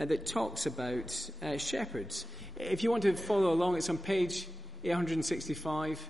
uh, that talks about uh, shepherds. If you want to follow along, it's on page 865.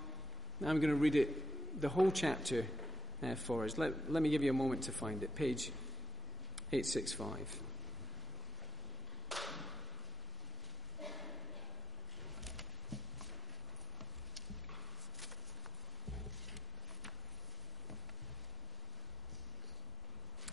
I'm going to read it, the whole chapter uh, for us. Let, let me give you a moment to find it. Page 865.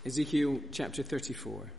Ezekiel chapter 34.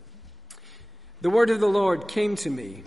The word of the Lord came to me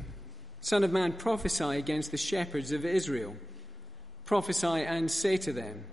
Son of man, prophesy against the shepherds of Israel. Prophesy and say to them,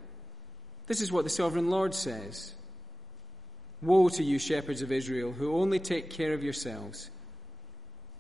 This is what the sovereign Lord says Woe to you, shepherds of Israel, who only take care of yourselves.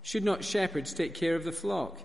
Should not shepherds take care of the flock?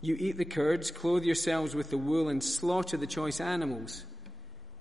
You eat the curds, clothe yourselves with the wool, and slaughter the choice animals,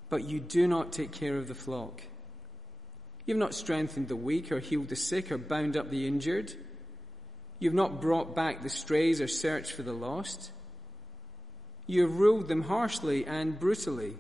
but you do not take care of the flock. You have not strengthened the weak, or healed the sick, or bound up the injured. You have not brought back the strays, or searched for the lost. You have ruled them harshly and brutally.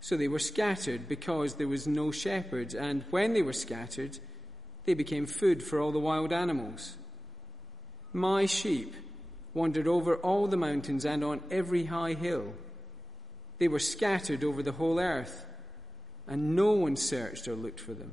So they were scattered because there was no shepherd, and when they were scattered, they became food for all the wild animals. My sheep wandered over all the mountains and on every high hill. They were scattered over the whole earth and no one searched or looked for them.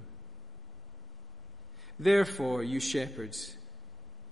Therefore, you shepherds,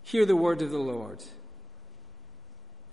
hear the word of the Lord.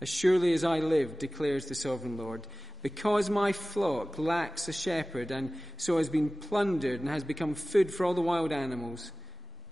As surely as I live, declares the sovereign Lord, because my flock lacks a shepherd and so has been plundered and has become food for all the wild animals,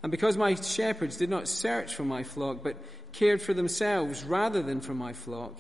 and because my shepherds did not search for my flock, but cared for themselves rather than for my flock,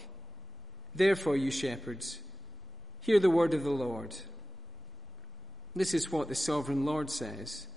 therefore, you shepherds, hear the word of the Lord. This is what the sovereign Lord says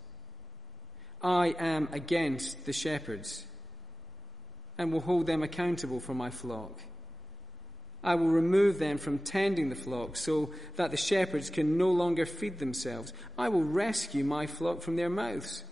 I am against the shepherds and will hold them accountable for my flock. I will remove them from tending the flock so that the shepherds can no longer feed themselves. I will rescue my flock from their mouths,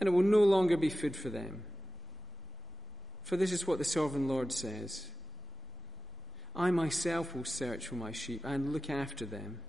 and it will no longer be food for them. For this is what the sovereign Lord says I myself will search for my sheep and look after them.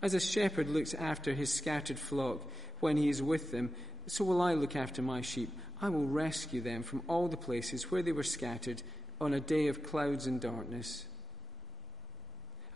As a shepherd looks after his scattered flock when he is with them, so will I look after my sheep. I will rescue them from all the places where they were scattered on a day of clouds and darkness.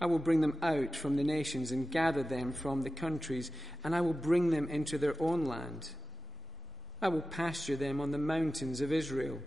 I will bring them out from the nations and gather them from the countries, and I will bring them into their own land. I will pasture them on the mountains of Israel,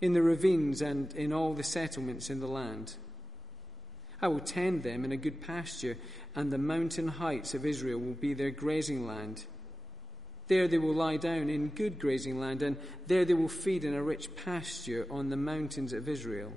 in the ravines, and in all the settlements in the land. I will tend them in a good pasture, and the mountain heights of Israel will be their grazing land. There they will lie down in good grazing land, and there they will feed in a rich pasture on the mountains of Israel.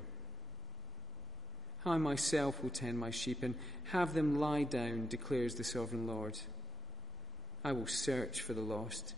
I myself will tend my sheep and have them lie down, declares the sovereign Lord. I will search for the lost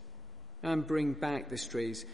and bring back the strays.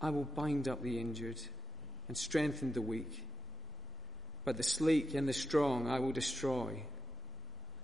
I will bind up the injured and strengthen the weak but the sleek and the strong I will destroy.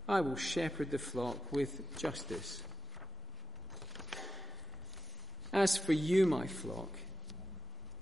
I will shepherd the flock with justice. As for you, my flock,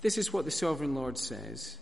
this is what the sovereign Lord says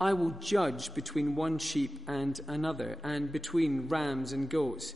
I will judge between one sheep and another, and between rams and goats.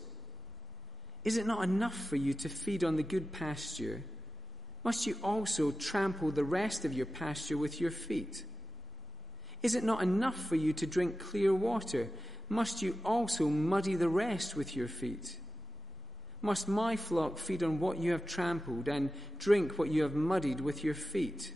Is it not enough for you to feed on the good pasture? Must you also trample the rest of your pasture with your feet? Is it not enough for you to drink clear water? Must you also muddy the rest with your feet? Must my flock feed on what you have trampled and drink what you have muddied with your feet?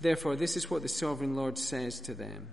Therefore, this is what the sovereign Lord says to them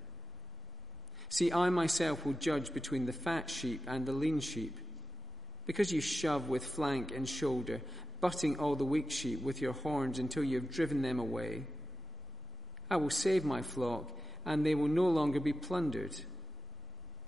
See, I myself will judge between the fat sheep and the lean sheep. Because you shove with flank and shoulder, butting all the weak sheep with your horns until you have driven them away. I will save my flock, and they will no longer be plundered.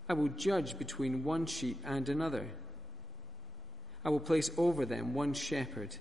I will judge between one sheep and another. I will place over them one shepherd,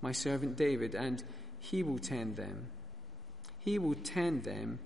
my servant David, and he will tend them. He will tend them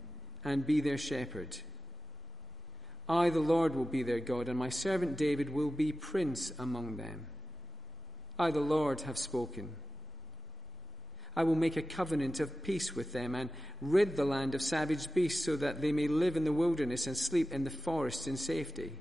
and be their shepherd. I, the Lord, will be their God, and my servant David will be prince among them. I, the Lord, have spoken. I will make a covenant of peace with them and rid the land of savage beasts so that they may live in the wilderness and sleep in the forests in safety.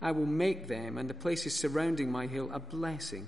I will make them and the places surrounding my hill a blessing.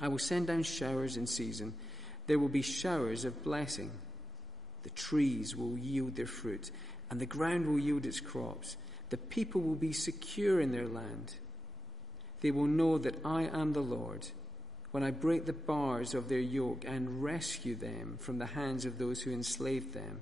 I will send down showers in season. There will be showers of blessing. The trees will yield their fruit, and the ground will yield its crops. The people will be secure in their land. They will know that I am the Lord when I break the bars of their yoke and rescue them from the hands of those who enslaved them.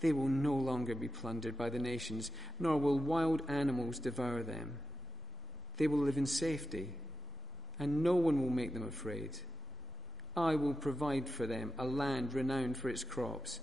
They will no longer be plundered by the nations, nor will wild animals devour them. They will live in safety, and no one will make them afraid. I will provide for them a land renowned for its crops,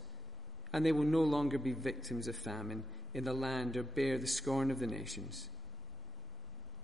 and they will no longer be victims of famine in the land or bear the scorn of the nations.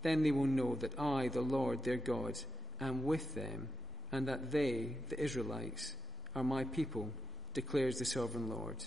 Then they will know that I, the Lord their God, am with them, and that they, the Israelites, are my people, declares the sovereign Lord.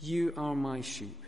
You are my sheep,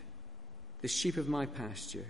the sheep of my pasture,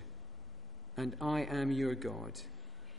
and I am your God,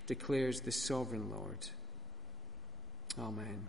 declares the sovereign Lord. Amen.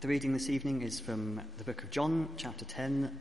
The reading this evening is from the book of John, chapter 10,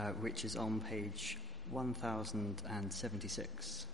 uh, which is on page 1076.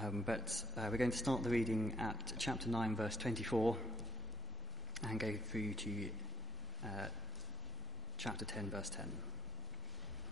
Um, but uh, we're going to start the reading at chapter 9, verse 24, and go through to uh, chapter 10, verse 10.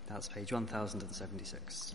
That's page 1076.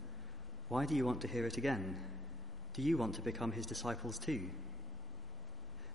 Why do you want to hear it again? Do you want to become his disciples too?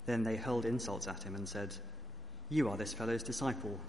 Then they hurled insults at him and said, You are this fellow's disciple.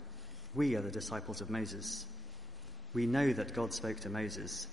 We are the disciples of Moses. We know that God spoke to Moses,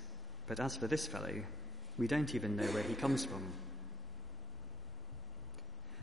but as for this fellow, we don't even know where he comes from.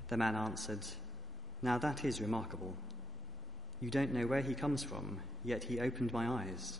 The man answered, Now that is remarkable. You don't know where he comes from, yet he opened my eyes.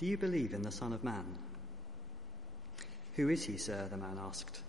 Do you believe in the Son of Man? Who is he, sir? the man asked.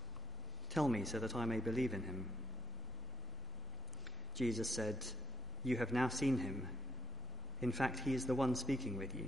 Tell me so that I may believe in him. Jesus said, You have now seen him. In fact, he is the one speaking with you.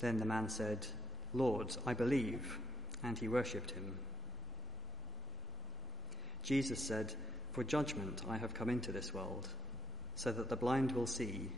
Then the man said, Lord, I believe, and he worshipped him. Jesus said, For judgment I have come into this world, so that the blind will see,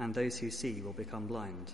and those who see will become blind.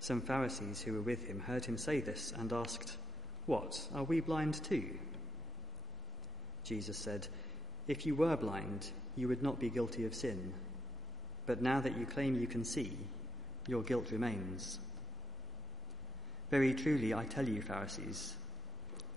Some Pharisees who were with him heard him say this and asked, What, are we blind too? Jesus said, If you were blind, you would not be guilty of sin. But now that you claim you can see, your guilt remains. Very truly, I tell you, Pharisees,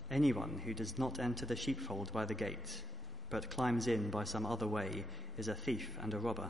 anyone who does not enter the sheepfold by the gate, but climbs in by some other way, is a thief and a robber.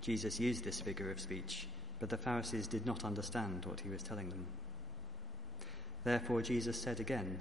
Jesus used this figure of speech, but the Pharisees did not understand what he was telling them. Therefore, Jesus said again,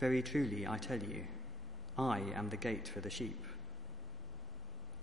Very truly, I tell you, I am the gate for the sheep.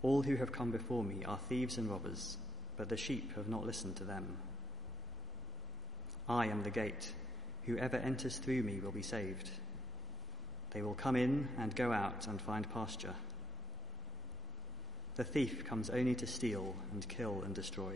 All who have come before me are thieves and robbers but the sheep have not listened to them. I am the gate. Whoever enters through me will be saved. They will come in and go out and find pasture. The thief comes only to steal and kill and destroy.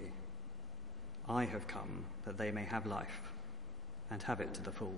I have come that they may have life and have it to the full.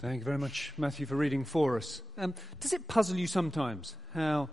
Thank you very much, Matthew, for reading for us. Um, does it puzzle you sometimes how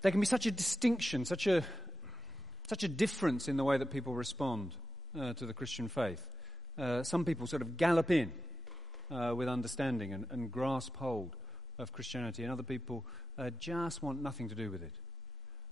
there can be such a distinction, such a, such a difference in the way that people respond uh, to the Christian faith? Uh, some people sort of gallop in uh, with understanding and, and, grasp hold of Christianity, and other people uh, just want nothing to do with it.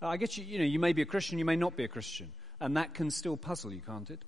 Uh, I guess you, you, know you may be a Christian, you may not be a Christian, and that can still puzzle you, can't it?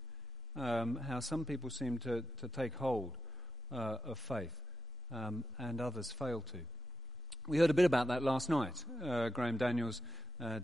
Um, how some people seem to, to take hold uh, of faith, um, and others fail to. We heard a bit about that last night. Uh, Graham Daniels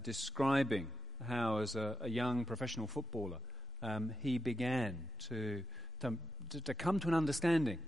describing how, as a, a young professional footballer, um, he began to, to, to, come to an understanding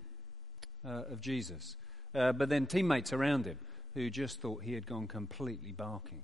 uh, of Jesus. Uh, but then teammates around him who just thought he had gone completely barking.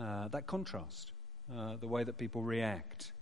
Uh, that contrast, the way that people react.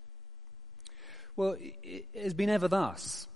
Well, it has been ever thus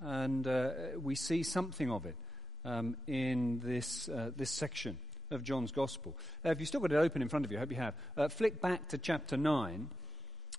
and uh, we see something of it um, in this, uh, this section of John's Gospel. Uh, if you've still got it open in front of you, I hope you have, uh, flick back to chapter 9,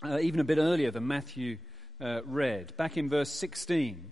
uh, even a bit earlier than Matthew uh, read. Back in verse 16,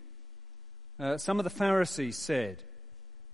some of the Pharisees said,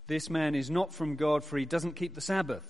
This man is not from God, for he doesn't keep the Sabbath.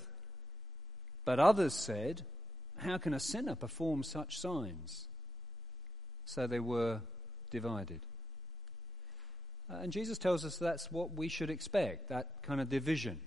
But others said, How can a sinner perform such signs? So they were divided. Uh, and Jesus tells us that's what we should expect, that kind of division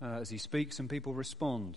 uh, as he speaks and people respond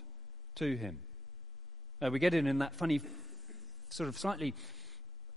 to him. Uh, we get it in that funny, sort of slightly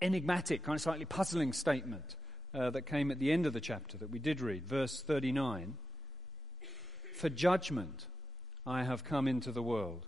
enigmatic, kind of slightly puzzling statement uh, that came at the end of the chapter that we did read, verse 39. For judgment I have come into the world,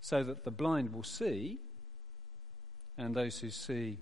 so that the blind will see, and those who see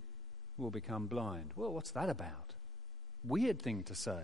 will become blind. Well, what's that about? weird thing to say.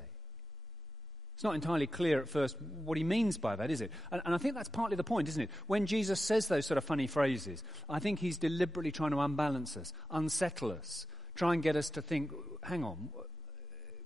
It's not entirely clear at first what he means by that, is it? And, and, I think that's partly the point, isn't it? When Jesus says those sort of funny phrases, I think he's deliberately trying to unbalance us, unsettle us, try and get us to think, hang on,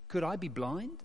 could I be blind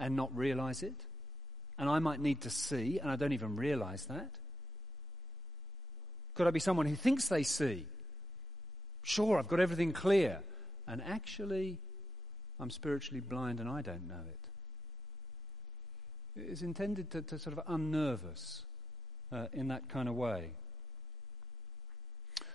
and not realize it? And I might need to see, and I don't even realize that? Could I be someone who thinks they see? Sure, I've got everything clear. And actually, I'm spiritually blind and I don't know it. It's intended to, to sort of unnerve us uh, in that kind of way.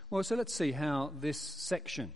Well, so let's see how this section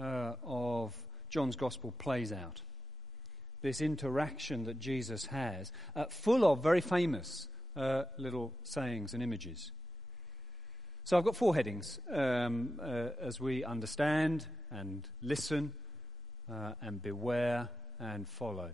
uh, of John's Gospel plays out. This interaction that Jesus has, uh, full of very famous uh, little sayings and images. So I've got four headings um, uh, as we understand and listen uh, and beware and follow.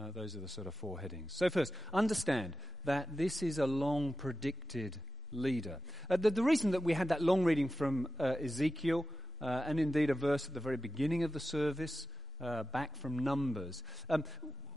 Uh, those are the sort of four headings. So, first, understand that this is a long predicted leader. Uh, the, the, reason that we had that long reading from uh, Ezekiel, uh, and indeed a verse at the very beginning of the service, uh, back from Numbers, um,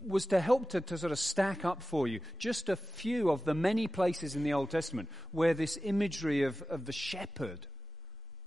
was to help to, to, sort of stack up for you just a few of the many places in the Old Testament where this imagery of, of the shepherd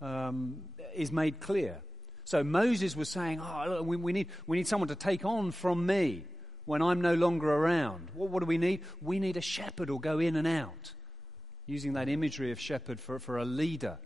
um, is made clear. So Moses was saying, Oh, look, we, we, need, we need someone to take on from me when I'm no longer around. What, do we need? We need a shepherd who'll go in and out, using that imagery of shepherd for, for a leader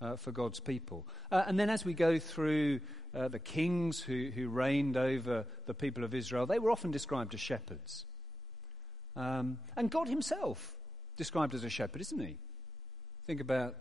uh, for God's people. Uh, and then as we go through uh, the kings who, who reigned over the people of Israel, they were often described as shepherds. Um, and God Himself described as a shepherd, isn't He? Think about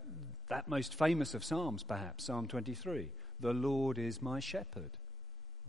that most famous of Psalms, perhaps, Psalm 23. The Lord is my shepherd,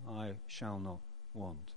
I shall not want.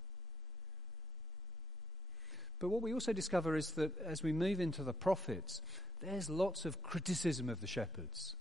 But what we also discover is that as we move into the prophets, there's lots of criticism of the shepherds.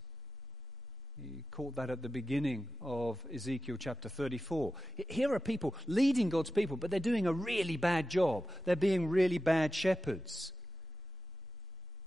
You caught that at the beginning of Ezekiel chapter 34. Here are people leading God's people, but they're doing a really bad job. They're being really bad shepherds.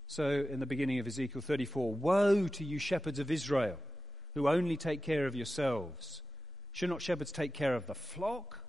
So, in the beginning of Ezekiel 34, woe to you, shepherds of Israel! who only take care of yourselves. Should not shepherds take care of the flock?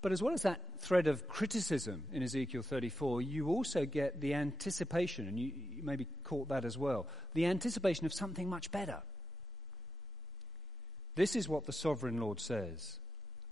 But as well as that thread of criticism in Ezekiel 34, you also get the anticipation, and you, you maybe caught that as well the anticipation of something much better. This is what the sovereign Lord says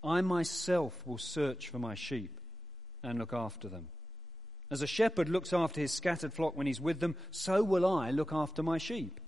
I myself will search for my sheep and look after them. As a shepherd looks after his scattered flock when he's with them, so will I look after my sheep.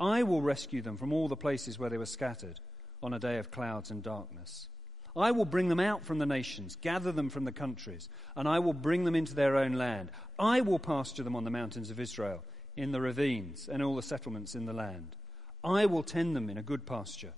I will rescue them from all the places where they were scattered on a day of clouds and darkness. I will bring them out from the nations, gather them from the countries, and I will bring them into their own land. I will pasture them on the mountains of Israel, in the ravines, and all the settlements in the land. I will tend them in a good pasture,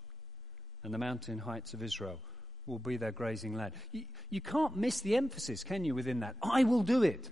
and the mountain heights of Israel will be their grazing land. You, you can't miss the emphasis, can you, within that? I will do it.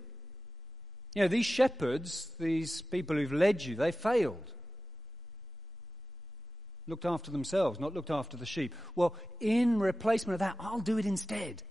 You know, these shepherds, these people who've led you, they failed. Looked after themselves, not looked after the sheep. Well, in replacement of that, I'll do it instead.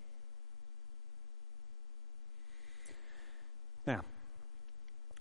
Now,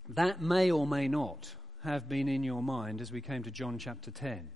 that may or may not have been in your mind as we came to John chapter 10.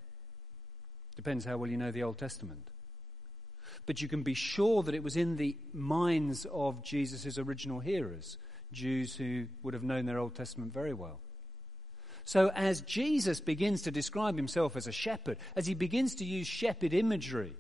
Depends how well you know the Old Testament but you can be sure that it was in the minds of Jesus' original hearers, Jews who would have known their Old Testament very well. So, as Jesus begins to describe himself as a shepherd, as he begins to use shepherd imagery,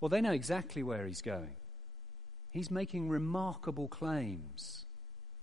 well, they know exactly where he's going. He's making remarkable claims,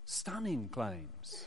stunning claims.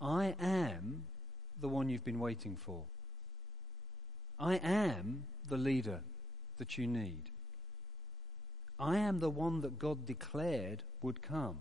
I am the one you've been waiting for. I am the leader that you need. I am the one that God declared would come.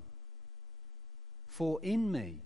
For in me,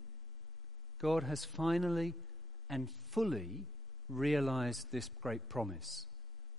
God has finally and fully realized this great promise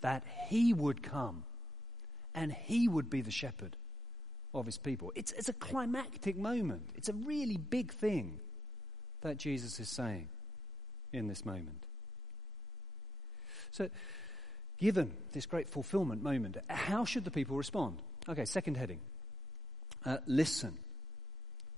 that He would come and He would be the shepherd of His people. It's, it's a climactic moment, it's a really big thing that Jesus is saying in this moment. So, given this great fulfillment moment, how should the people respond? Okay, second heading. Uh, listen.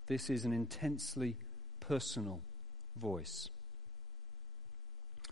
This is an intensely personal voice.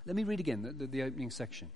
Let me read again the, the, the opening section.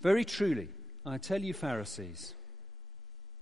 Very truly, I tell you, Pharisees,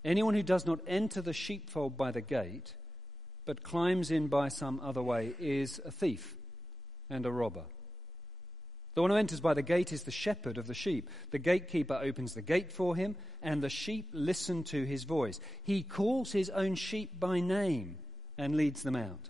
anyone who does not enter the sheepfold by the gate, but climbs in by some other way, is a thief and a robber. The one who enters by the gate is the shepherd of the sheep. The gatekeeper opens the gate for him, and the sheep listen to his voice. He calls his own sheep by name and leads them out.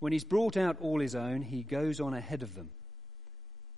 When he's brought out all his own, he goes on ahead of them.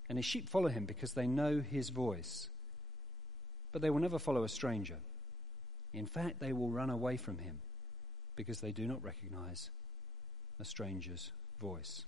And his sheep follow him because they know his voice. But they will never follow a stranger. In fact, they will run away from him because they do not recognize a stranger's voice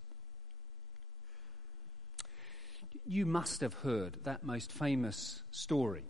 you must have heard that most famous story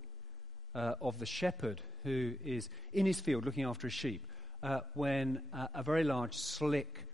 uh, of the shepherd who is in his field looking after his sheep uh, when uh, a very large, slick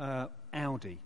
uh, Audi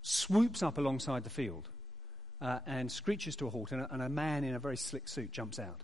swoops up alongside the field uh, and screeches to a halt, and a, and a, man in a very slick suit jumps out.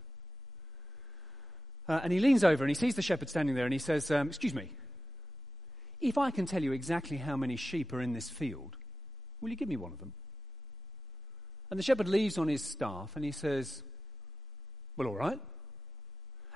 Uh, and he leans over and he sees the shepherd standing there and he says, um, Excuse me, if I can tell you exactly how many sheep are in this field, will you give me one of them? And the shepherd leaves on his staff and he says, Well, all right.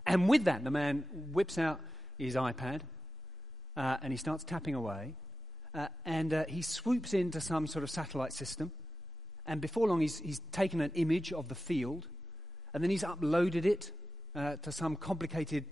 And with that, the man whips out his iPad uh, and he starts tapping away. Uh, and uh, he swoops into some sort of satellite system. And before long, he's, he's taken an image of the field and then he's uploaded it uh, to some complicated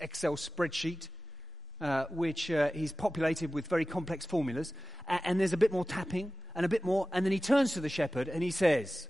Excel spreadsheet. Uh, which uh, he's populated with very complex formulas, and there's a bit more tapping, and a bit more. And then he turns to the shepherd and he says,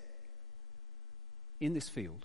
In this field,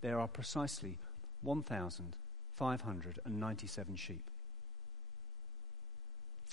there are precisely 1,597 sheep.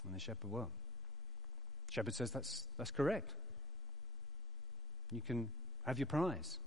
And the shepherd, well, the shepherd says, that's, that's correct. You can have your prize.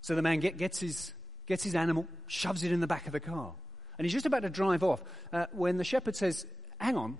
So the man get, gets, his, gets his animal, shoves it in the back of the car, and he's just about to drive off uh, when the shepherd says, Hang on,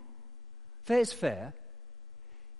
fair's fair.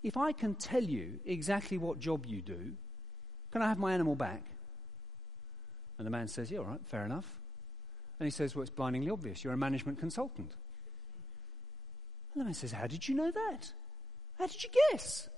If I can tell you exactly what job you do, can I have my animal back? And the man says, Yeah, all right, fair enough. And he says, Well, it's blindingly obvious. You're a management consultant. And the man says, How did you know that? How did you guess?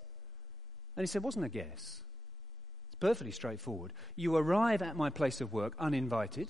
And he said, Wasn't a guess. It's perfectly straightforward. You arrive at my place of work uninvited,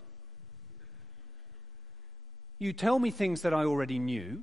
You tell me things that I already knew,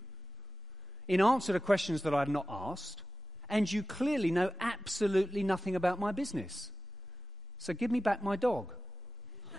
in answer to questions that I had not asked, and you clearly know absolutely nothing about my business. So give me back my dog.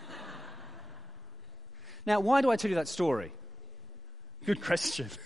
now, why do I tell you that story? Good question.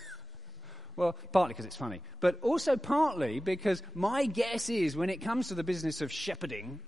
well, partly because it's funny, but also partly because my guess is when it comes to the business of shepherding,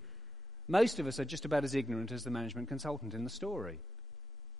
most of us are just about as ignorant as the management consultant in the story.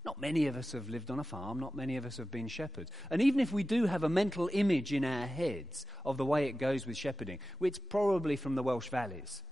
Not many of us have lived on a farm, not many of us have been shepherds. And even if we do have a mental image in our heads of the way it goes with shepherding, it's probably from the Welsh valleys,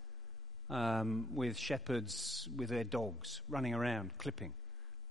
um, with shepherds with their dogs running around, clipping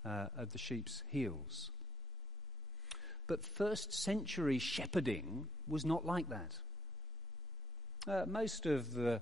uh, at the sheep's heels. But first century shepherding was not like that. Uh, most of the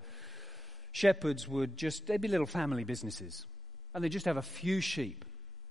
shepherds would just, they'd be little family businesses, and they'd just have a few sheep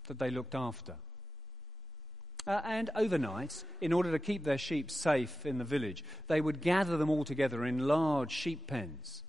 that they looked after. Uh, and overnight, in order to keep their sheep safe in the village, they would gather them all together in large sheep pens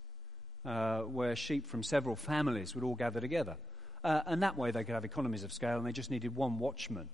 uh, where sheep from several families would all gather together. Uh, and that way they could have economies of scale, and they just needed one watchman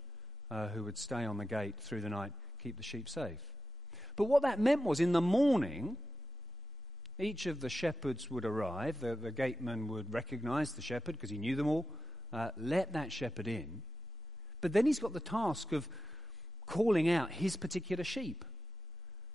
uh, who would stay on the gate through the night, keep the sheep safe. But what that meant was in the morning, each of the shepherds would arrive. The, the gateman would recognize the shepherd because he knew them all, uh, let that shepherd in. But then he's got the task of calling out his particular sheep.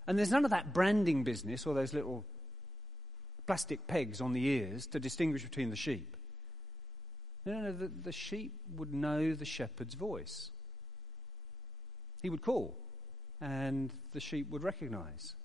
And there's none of that branding business or those little plastic pegs on the ears to distinguish between the sheep. No, no, the, the sheep would know the shepherd's voice. He would call, and the sheep would recognize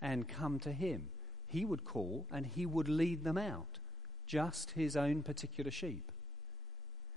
and come to him. He would call, and he would lead them out, just his own particular sheep.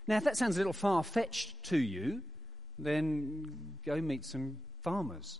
Now, if that sounds a little far fetched to you, then go meet some farmers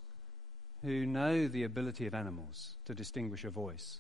who know the ability of animals to distinguish a voice.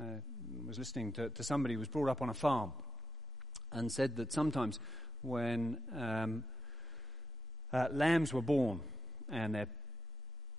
I was listening to, to somebody who was brought up on a farm and said that sometimes when um, uh, lambs were born and their,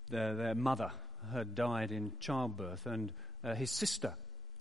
their, their, mother had died in childbirth, and uh, his sister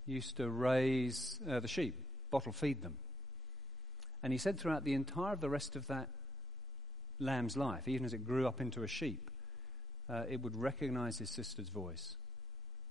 used to raise uh, the sheep, bottle feed them. And he said throughout the entire of the rest of that lamb's life, even as it grew up into a sheep, uh, it would recognize his sister's voice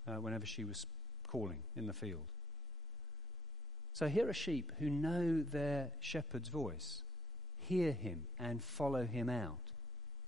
uh, whenever she was calling in the field. So here are sheep who know their shepherd's voice, hear him, and follow him out.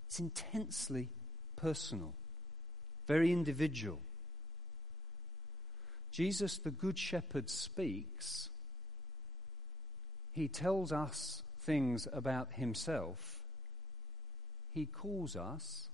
It's intensely personal, very individual. Jesus, the Good Shepherd, speaks he tells us things about himself. He calls us.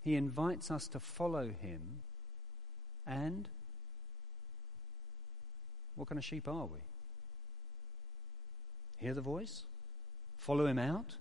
He invites us to follow him. And what kind of sheep are we? Hear the voice? Follow him out?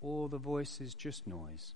Or the voice is just noise?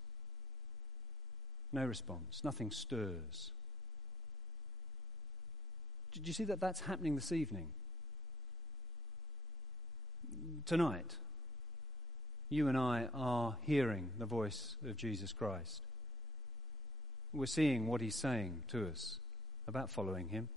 No response, nothing stirs. Did you see that that's happening this evening? Tonight, you and I are hearing the voice of Jesus Christ. We're seeing what he's saying to us about following him,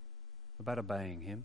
about obeying him,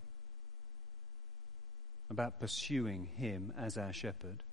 about pursuing him as our shepherd.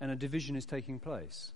And a division is taking place.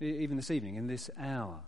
Even this evening, in this hour,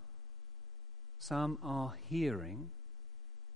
some are hearing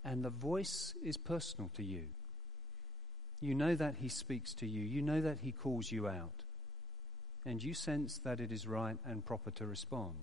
and the voice is personal to you. You know that He speaks to you, you know that He calls you out, and you sense that it is right and proper to respond.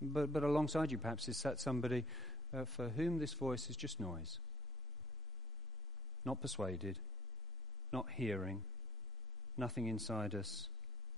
But, but alongside you, perhaps, is sat somebody uh, for whom this voice is just noise, not persuaded, not hearing, nothing inside us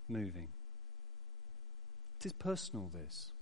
moving. It is personal, this.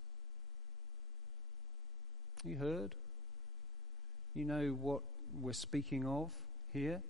You heard? You know what we're speaking of here?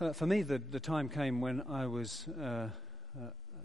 Uh, for me, the, the time came when I was uh, uh,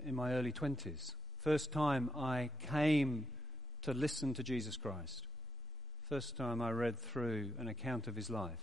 in my early 20s. First time I came to listen to Jesus Christ. First time I read through an account of his life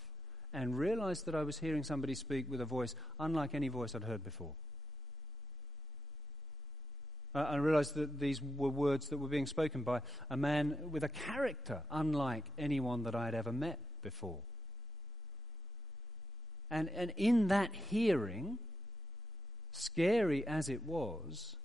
and realized that I was hearing somebody speak with a voice unlike any voice I'd heard before. Uh, I realized that these were words that were being spoken by a man with a character unlike anyone that I had ever met before. And, and in that hearing, scary as it was,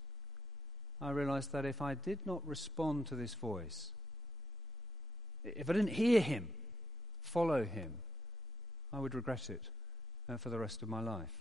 I realized that if I did not respond to this voice, if I didn't hear him, follow him, I would regret it uh, for the rest of my life.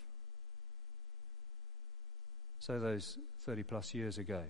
So, those 30 plus years ago,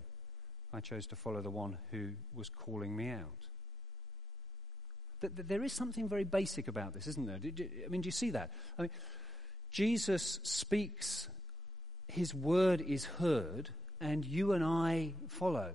I chose to follow the one who was calling me out. There is something very basic about this, isn't there? I mean, do you see that? I mean, Jesus speaks, his word is heard, and you and I follow,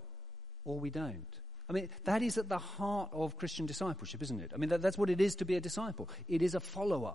or we don't. I mean, that is at the heart of Christian discipleship, isn't it? I mean, that, that's what it is to be a disciple. It is a follower.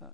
Uh,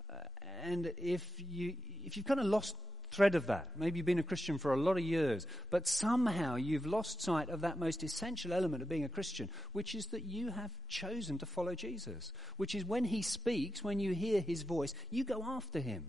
and if you if you've kind of lost thread of that. Maybe you've been a Christian for a lot of years, but somehow you've lost sight of that most essential element of being a Christian, which is that you have chosen to follow Jesus. Which is when he speaks, when you hear his voice, you go after him.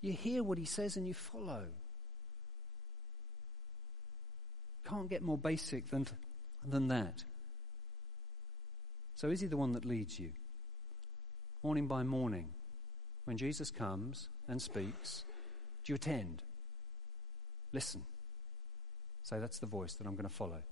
You hear what he says and you follow. Can't get more basic than, than that. So, is he the one that leads you? Morning by morning, when Jesus comes and speaks, do you attend? Listen. Say, that's the voice that I'm going to follow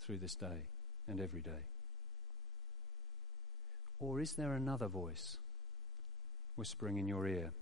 through this day and every day. Or is there another voice whispering in your ear?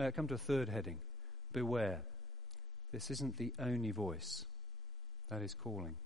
Uh, come to a third heading. Beware. This isn't the only voice that is calling.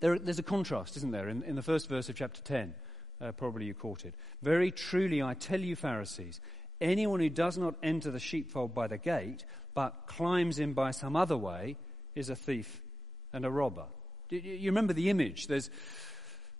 There, there's a contrast, isn't there, in, in the first verse of chapter 10. Uh, probably you caught it. Very truly, I tell you, Pharisees, Anyone who does not enter the sheepfold by the gate, but climbs in by some other way, is a thief and a robber. You remember the image? There's,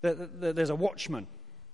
there's a watchman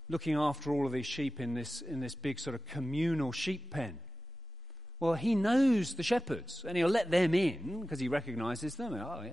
looking after all of these sheep in this, in this big sort of communal sheep pen. Well, he knows the shepherds, and he'll let them in because he recognizes them. Oh, yeah.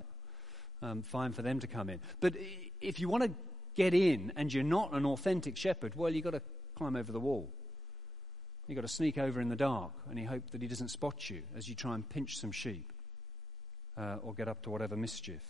Um, fine for them to come in. But if you want to get in and you're not an authentic shepherd, well, you've got to climb over the wall. You've got to sneak over in the dark and you hope that he doesn't spot you as you try and pinch some sheep uh, or get up to whatever mischief.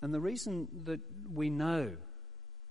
And the reason that we know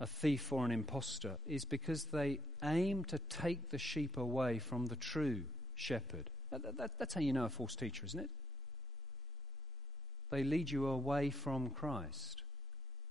a thief or an impostor is because they aim to take the sheep away from the true shepherd. That, that, that's how you know a false teacher, isn't it? They lead you away from Christ,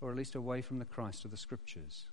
or at least away from the Christ of the Scriptures.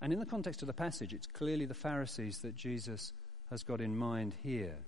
And in the context of the passage, it's clearly the Pharisees that Jesus has got in mind here.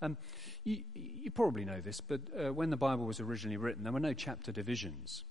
Um, you, you, probably know this, but uh, when the Bible was originally written, there were no chapter divisions.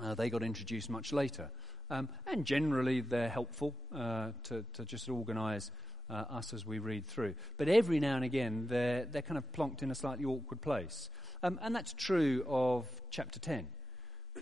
Uh, they got introduced much later. Um, and generally, they're helpful uh, to, to, just organize uh, us as we read through. But every now and again, they're, they're kind of plonked in a slightly awkward place. Um, and that's true of chapter 10.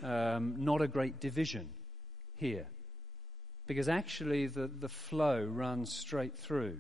Um, not a great division here because actually the, the flow runs straight through.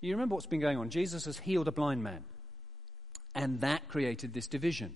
You remember what's been going on? Jesus has healed a blind man, and that created this division.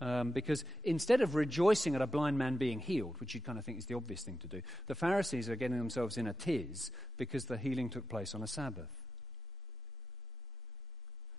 Um, because instead of rejoicing at a blind man being healed, which you'd kind of think is the obvious thing to do, the Pharisees are getting themselves in a tiz because the healing took place on a Sabbath.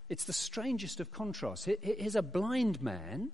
It's the strangest of contrasts. Here's a blind man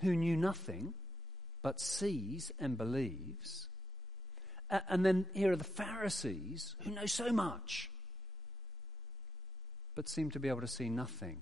who knew nothing but sees and believes. And then here are the Pharisees who know so much, but seem to be able to see nothing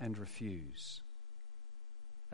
and refuse.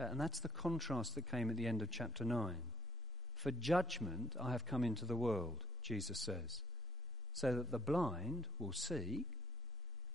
Uh, and that's the contrast that came at the end of chapter 9. For judgment I have come into the world, Jesus says, so that the blind will see,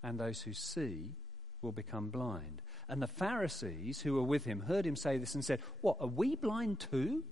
and those who see will become blind. And the Pharisees who were with him heard him say this and said, What, are we blind too?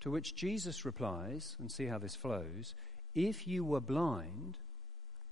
To which Jesus replies, and see how this flows If you were blind,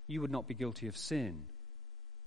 you would not be guilty of sin.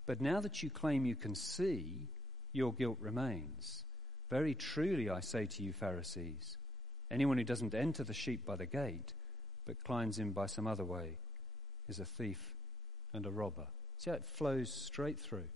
But now that you claim you can see, your guilt remains. Very truly, I say to you, Pharisees, anyone who doesn't enter the sheep by the gate, but climbs in by some other way, is a thief and a robber. See how it flows straight through.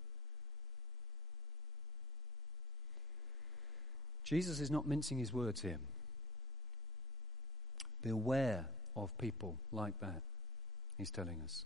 Jesus is not mincing his words here. Beware of people like that, he's telling us.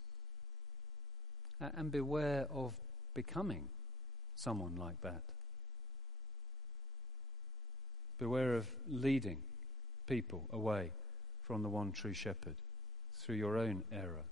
And beware of becoming someone like that. Beware of leading people away from the one true shepherd through your own error.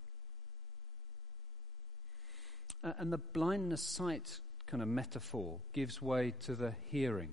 And the blindness sight kind of metaphor gives way to the hearing,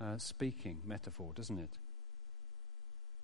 uh, speaking metaphor, doesn't it?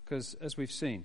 Because as we've seen,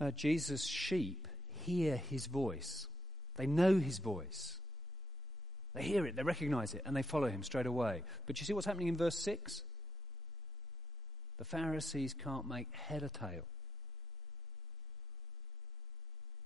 uh, Jesus' sheep hear his voice, they know his voice. They hear it, they recognize it, and they follow him straight away. But you see what's happening in verse 6? The Pharisees can't make head or tail.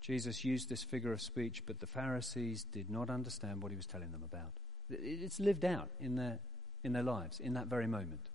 Jesus used this figure of speech, but the Pharisees did not understand what he was telling them about. It's lived out in their, in their lives in that very moment.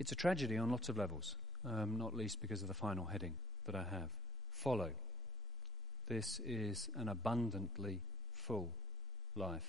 It's a tragedy on lots of levels, um, not least because of the final heading that I have. Follow. This is an abundantly full life.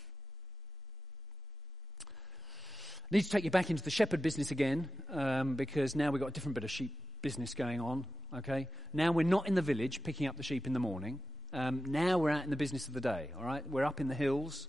I need to take you back into the shepherd business again um, because now we've got a different bit of sheep business going on. Okay, now we're not in the village picking up the sheep in the morning. Um, now we're out in the business of the day. All right, we're up in the hills,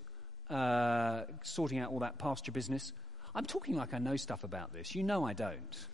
uh, sorting out all that pasture business. I'm talking like I know stuff about this. You know I don't.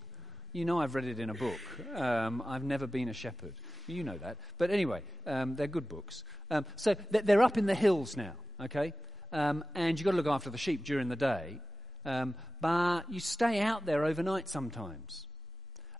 You know I've read it in a book. Um, I've never been a shepherd. You know that. But anyway, um, they're good books. Um, so they're up in the hills now, okay? Um, and you've got to look after the sheep during the day. Um, but you stay out there overnight sometimes.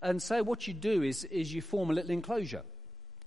And so what you do is, is you form a little enclosure,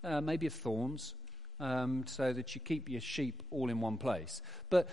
uh, maybe of thorns, um, so that you keep your sheep all in one place. But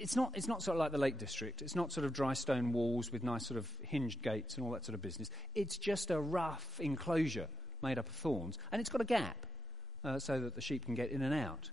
it's not, it's not sort of like the Lake District. It's not sort of dry stone walls with nice sort of hinged gates and all that sort of business. It's just a rough enclosure made up of thorns, and it's got a gap uh, so that the sheep can get in and out.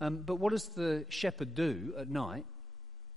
Um, but what does the shepherd do at night?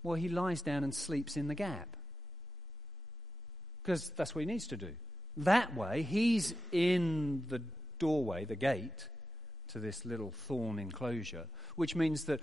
Well, he lies down and sleeps in the gap. Because that's what he needs to do. That way, he's in the doorway, the gate, to this little thorn enclosure, which means that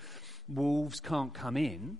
wolves can't come in,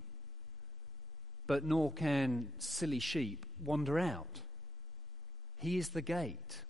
but nor can silly sheep wander out. He is the gate.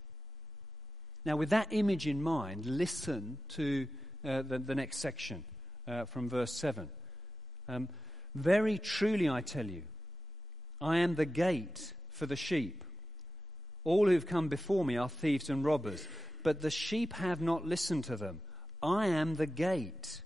Now, with that image in mind, listen to uh, the, the, next section uh, from verse 7. Um, Very truly, I tell you, I am the gate for the sheep. All who've come before me are thieves and robbers, but the sheep have not listened to them. I am the gate.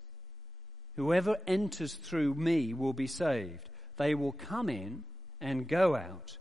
Whoever enters through me will be saved. They will come in and go out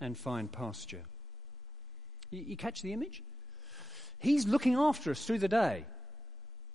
and find pasture. You, you catch the image? He's looking after us through the day,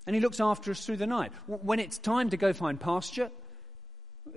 and He looks after us through the night. When it's time to go find pasture,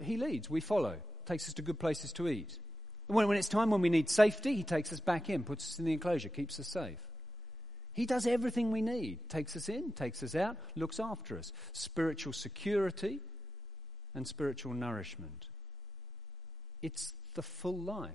He leads, we follow, takes us to good places to eat. When, when it's time when we need safety, He takes us back in, puts us in the enclosure, keeps us safe. He does everything we need, takes us in, takes us out, looks after us. Spiritual security and spiritual nourishment. It's the full life,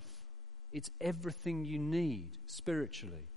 it's everything you need spiritually.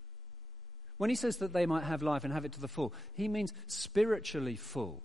When he says that they might have life and have it to the full, he means spiritually full.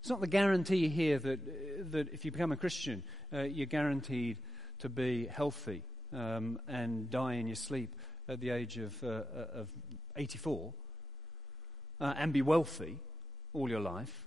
It's not the guarantee here that, uh, that if you become a Christian, uh, you're guaranteed to be healthy um, and die in your sleep at the age of, uh, uh of 84 uh, and be wealthy all your life.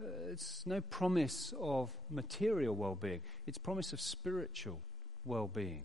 Uh, it's no promise of material well being, it's promise of spiritual well being.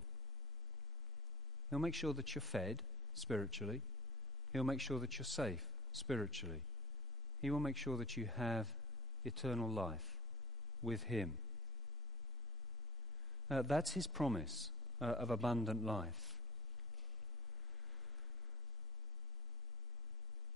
He'll make sure that you're fed spiritually, He'll make sure that you're safe spiritually. He will make sure that you have eternal life with Him. Uh, that's His promise uh, of abundant life.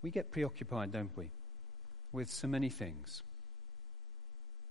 We get preoccupied, don't we, with so many things.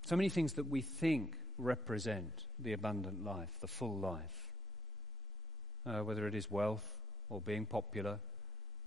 So many things that we think represent the abundant life, the full life. Uh, whether it is wealth, or being popular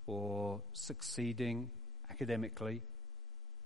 or succeeding academically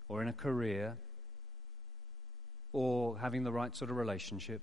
or in a career or having the right sort of relationship.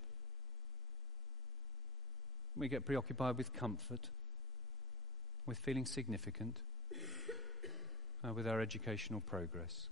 We get preoccupied with comfort, with feeling significant, uh, with our educational progress.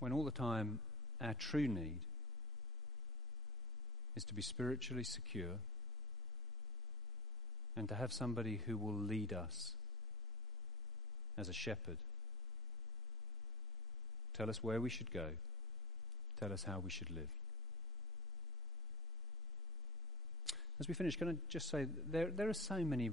When all the time our true need is to be spiritually secure and to have somebody who will lead us as a shepherd. Tell us where we should go. Tell us how we should live. As we finish, can I just say there, there are so many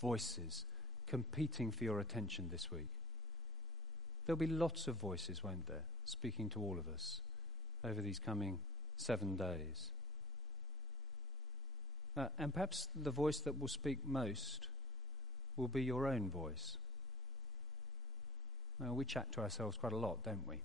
voices competing for your attention this week. There'll be lots of voices, won't there, speaking to all of us over these coming seven days. Uh, and perhaps the voice that will speak most will be your own voice. We chat to ourselves quite a lot, don't we?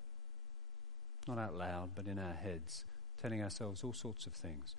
Not out loud, but in our heads, telling ourselves all sorts of things.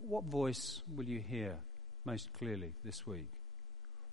what voice will you hear most clearly this week?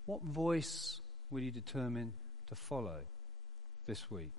What voice will you determine to follow this week?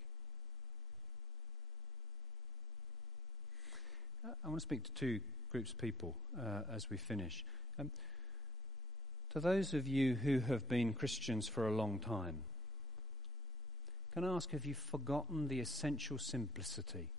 I want to speak to two groups of people uh, as we finish. Um, to those of you who have been Christians for a long time, can I ask, have you forgotten the essential simplicity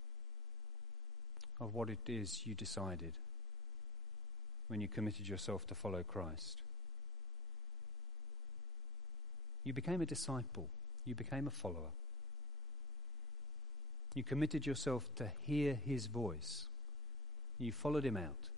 of what it is you decided when you committed yourself to follow Christ? You became a disciple, you became a follower. You committed yourself to hear his voice, you followed him out.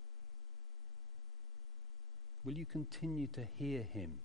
Will you continue to hear him?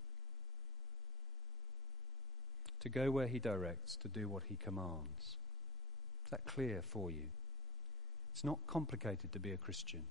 To go where he directs, to do what he commands. Is that clear for you? It's not complicated to be a Christian.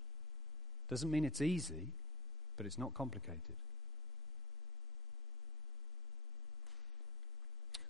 Doesn't mean it's easy, but it's not complicated.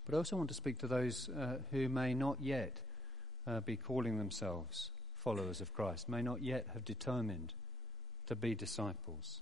But I also want to speak to those uh, who may not yet uh, be calling themselves followers of Christ, may not yet have determined to be disciples.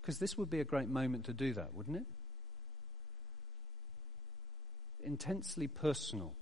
Because this would be a great moment to do that, wouldn't it? Intensely personal,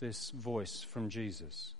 this voice from Jesus.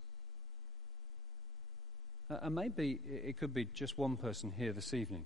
Uh, and maybe it could be just one person here this evening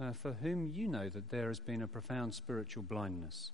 uh, for whom you know that there has been a profound spiritual blindness.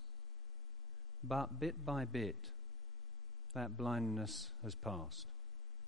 But bit by bit, that blindness has passed.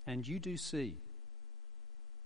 And you do see,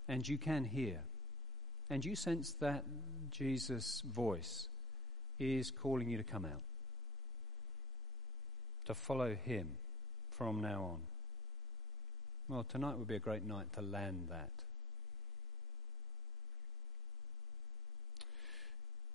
and you can hear, and you sense that Jesus' voice is calling you to come out, to follow him from now on. Well, tonight would be a great night to land that.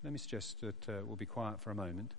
Let me suggest that uh, we'll be quiet for a moment,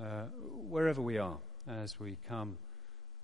uh, wherever we are, as we come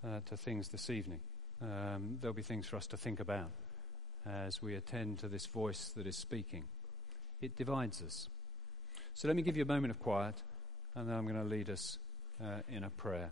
uh, to things this evening. Um, there'll be things for us to think about as we attend to this voice that is speaking. It divides us. So let me give you a moment of quiet, and then I'm going to lead us uh, in a prayer.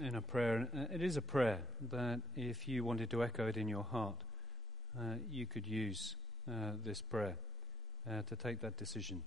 In a prayer, uh, it is a prayer that if you wanted to echo it in your heart, uh, you could use uh, this prayer to take that decision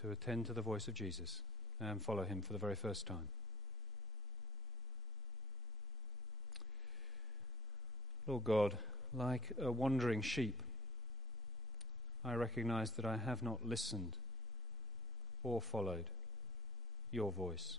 to attend to the voice of Jesus and follow him for the very first time. Lord God, like a wandering sheep, I recognize that I have not listened or followed your voice.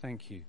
Thank you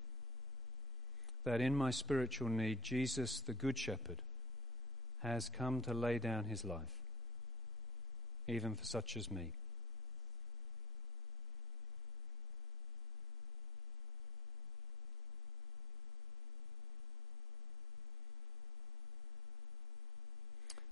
that in my spiritual need, Jesus, the Good Shepherd, has come to lay down his life, even for such as me.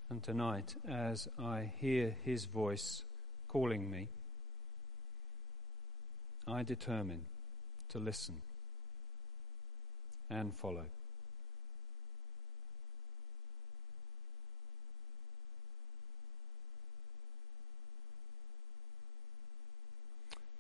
And tonight, as I hear his voice calling me, I determine to listen and follow.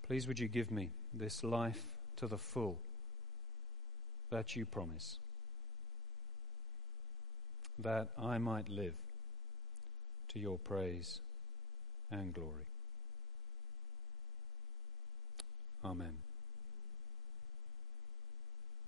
Please, would you give me this life to the full that you promise, that I might live to your praise and glory. Amen.